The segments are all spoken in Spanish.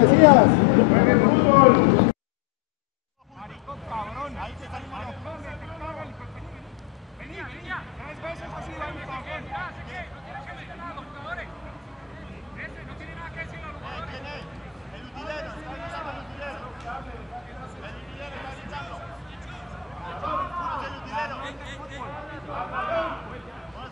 Mesías.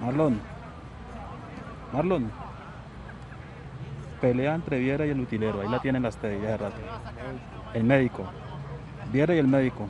Marlon. Marlon. Pelea entre Viera y el utilero. Ahí la tienen las tedillas de rato. El médico. Viera y el médico.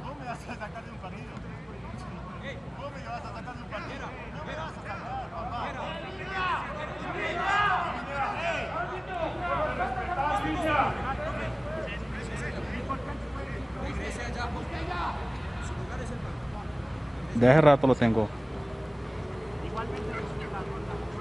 De hace rato lo tengo.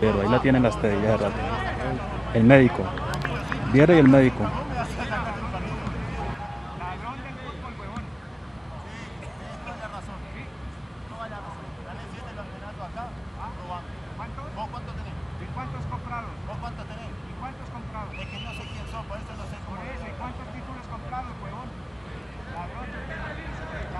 Pero ahí la tienen las de rato. El médico. Viera y el médico.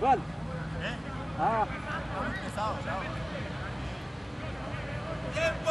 ¿Cuál? ¿Eh? Ah. Tiempo.